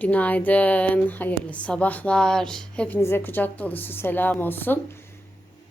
Günaydın, hayırlı sabahlar. Hepinize kucak dolusu selam olsun.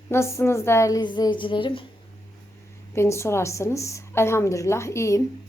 Nasılsınız değerli izleyicilerim? Beni sorarsanız elhamdülillah iyiyim.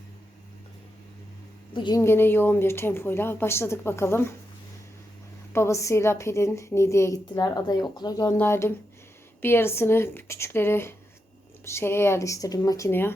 Bugün gene yoğun bir tempoyla başladık bakalım. Babasıyla Pelin Niğde'ye gittiler. Adayı okula gönderdim. Bir yarısını küçükleri şeye yerleştirdim makineye.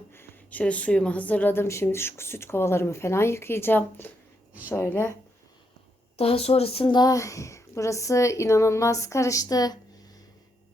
Şöyle suyumu hazırladım. Şimdi şu süt kovalarımı falan yıkayacağım. Şöyle. Daha sonrasında burası inanılmaz karıştı.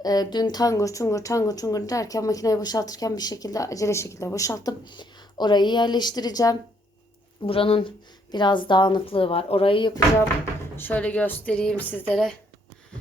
Ee, dün tangur tungur tangur tungur derken makineyi boşaltırken bir şekilde acele şekilde boşalttım. Orayı yerleştireceğim. Buranın biraz dağınıklığı var. Orayı yapacağım. Şöyle göstereyim sizlere.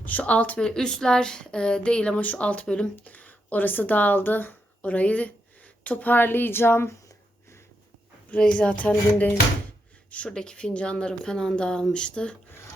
Şu alt bölüm üstler e, değil ama şu alt bölüm orası dağıldı. Orayı toparlayacağım. Burayı zaten dün de şuradaki fincanlarım falan dağılmıştı.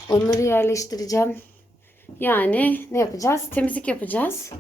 Onları yerleştireceğim. Yani ne yapacağız? Temizlik yapacağız.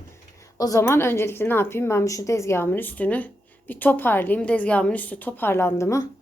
O zaman öncelikle ne yapayım? Ben şu tezgahımın üstünü bir toparlayayım. Tezgahımın üstü toparlandı mı?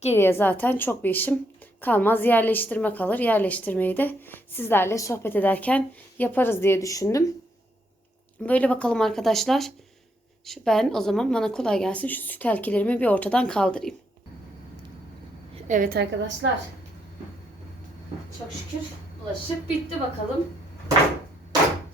Geriye zaten çok bir işim kalmaz. Yerleştirme kalır. Yerleştirmeyi de sizlerle sohbet ederken yaparız diye düşündüm. Böyle bakalım arkadaşlar. Şu ben o zaman bana kolay gelsin. Şu süt elkilerimi bir ortadan kaldırayım. Evet arkadaşlar. Çok şükür bulaşık bitti bakalım.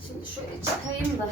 Şimdi şöyle çıkayım da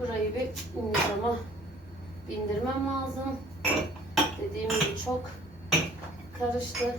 burayı bir nizama bindirmem lazım. Dediğim gibi çok karıştı.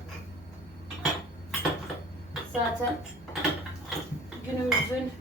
Zaten günümüzün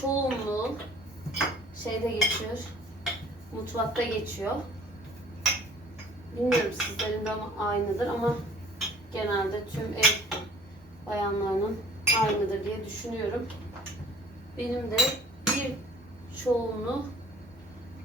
çoğunluğu şeyde geçiyor. Mutfakta geçiyor. Bilmiyorum sizlerin de ama aynıdır ama genelde tüm ev bayanlarının aynıdır diye düşünüyorum. Benim de bir çoğunluğu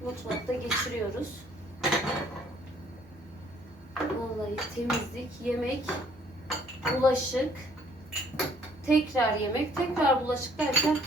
mutfakta geçiriyoruz. Vallahi temizlik, yemek, bulaşık, tekrar yemek, tekrar bulaşık derken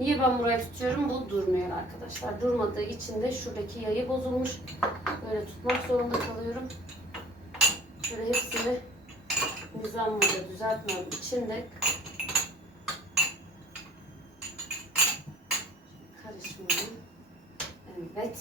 Niye ben buraya tutuyorum? Bu durmuyor arkadaşlar. Durmadığı için de şuradaki yayı bozulmuş. Böyle tutmak zorunda kalıyorum. Şöyle hepsini nizamla düzeltmem için de karışmayayım. Evet.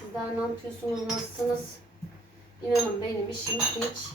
Sizler ne yapıyorsunuz? Nasılsınız? İnanın benim işim hiç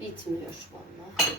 bitmiyor vallahi.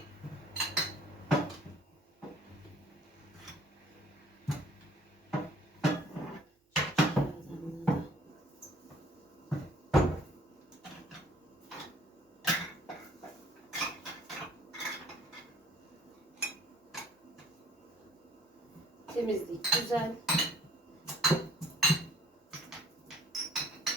Temizlik güzel.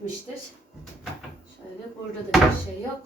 Bitmiştir. Şöyle burada da bir şey yok.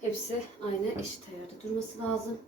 Hepsi aynı eşit ayarda durması lazım.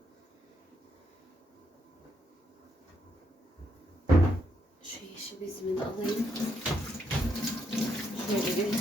Şu yeşil bezimi de alayım. Şöyle bir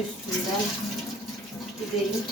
üstünden gideyim.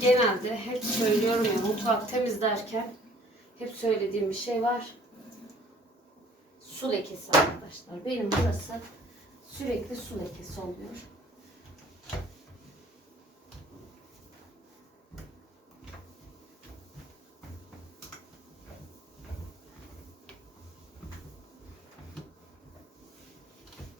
Genelde hep söylüyorum ya mutfak temizlerken hep söylediğim bir şey var. Su lekesi arkadaşlar. Benim burası sürekli su lekesi oluyor.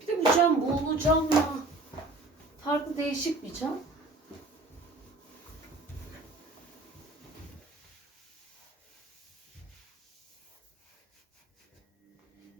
Bir de bu cam buğulu cam mı? Farklı değişik bir cam.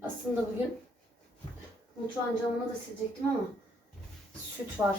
Aslında bugün mutfağın camını da silecektim ama süt var.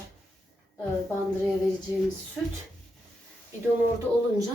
Ee, bandıraya vereceğimiz süt. Bidon orada olunca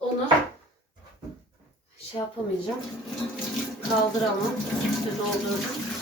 onu şey yapamayacağım. Kaldıramam. Sütü doldurdum.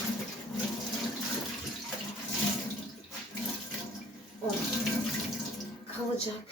Kalacak.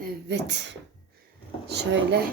Evet. Şöyle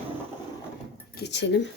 geçelim.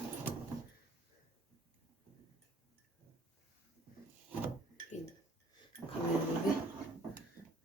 Kamerayı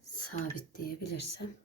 sabitleyebilirsem.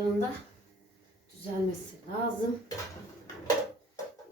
Buranın da düzelmesi lazım.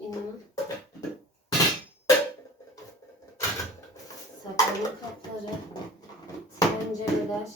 İnanın. Saklama kapları, tencereler.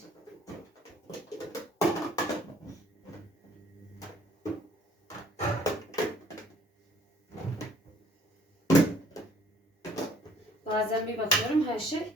Bazen bir bakıyorum her şey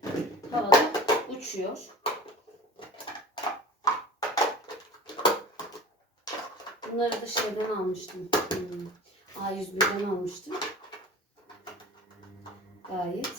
havada uçuyor. Bunları da şeyden almıştım. Hmm, A101'den almıştım. Gayet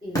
iyi.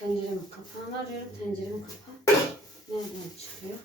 Tenceremin kapağını arıyorum. Tenceremin kapağı nereden çıkıyor?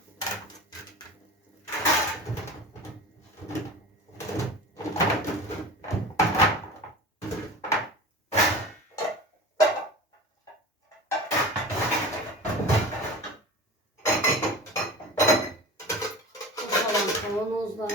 Bu kavanozlar.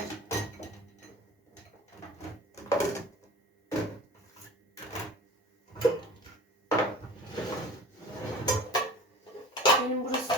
Benim burası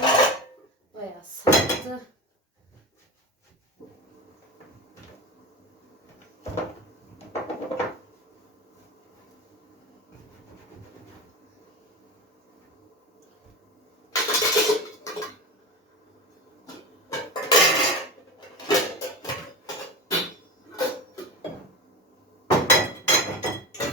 bayağı sarktı.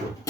Bitti.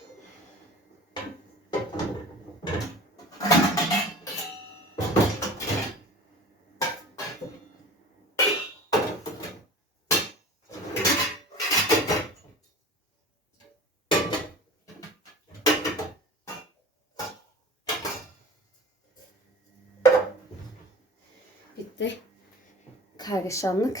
Kargaşanlık.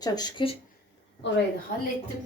Çok şükür. Orayı da hallettim.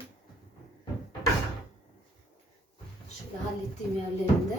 Şöyle hallettiğim yerlerinde.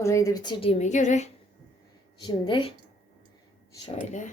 Orayı da bitirdiğime göre şimdi şöyle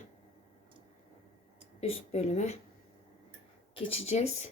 üst bölüme geçeceğiz.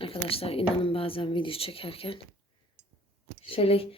Arkadaşlar inanın bazen video çekerken şöyle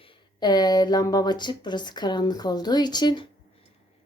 e, lambam açık. Burası karanlık olduğu için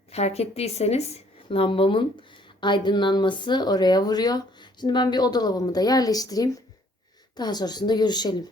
fark ettiyseniz lambamın aydınlanması oraya vuruyor. Şimdi ben bir oda lavabımı da yerleştireyim. Daha sonrasında görüşelim.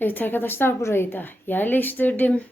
Evet arkadaşlar burayı da yerleştirdim.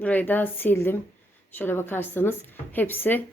Burayı da sildim. Şöyle bakarsanız hepsi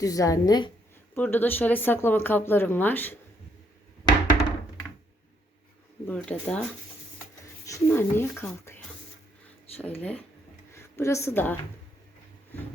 düzenli. Burada da şöyle saklama kaplarım var. Burada da şunlar niye kalkıyor? Şöyle. Burası da.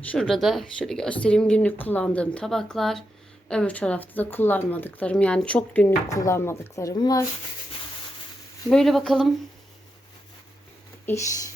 Şurada da şöyle göstereyim günlük kullandığım tabaklar. Öbür tarafta da kullanmadıklarım yani çok günlük kullanmadıklarım var. Böyle bakalım. İş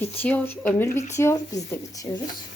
bitiyor, ömür bitiyor, biz de bitiyoruz.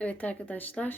Evet arkadaşlar.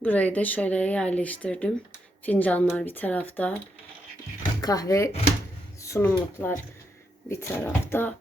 Burayı da şöyle yerleştirdim. Fincanlar bir tarafta. Kahve sunumluklar bir tarafta.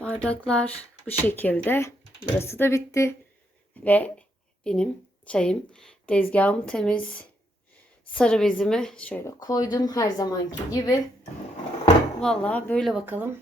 Bardaklar bu şekilde. Burası da bitti. Ve benim çayım. Tezgahım temiz. Sarı bezimi şöyle koydum her zamanki gibi. Vallahi böyle bakalım.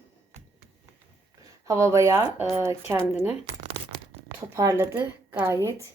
Hava bayağı e, kendini toparladı. Gayet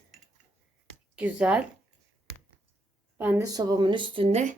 güzel. Ben de sobamın üstünde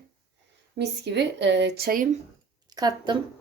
mis gibi e, çayım kattım.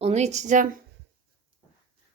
Onu içeceğim.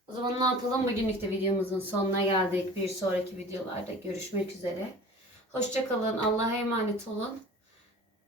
O zaman ne yapalım? Bugünlük de videomuzun sonuna geldik. Bir sonraki videolarda görüşmek üzere. Hoşçakalın. Allah'a emanet olun.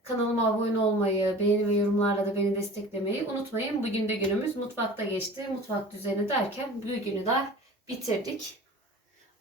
Kanalıma abone olmayı, beğeni ve yorumlarla da beni desteklemeyi unutmayın. Bugün de günümüz mutfakta geçti. Mutfak düzeni derken bugünü de bitirdik.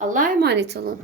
Allah'a emanet olun.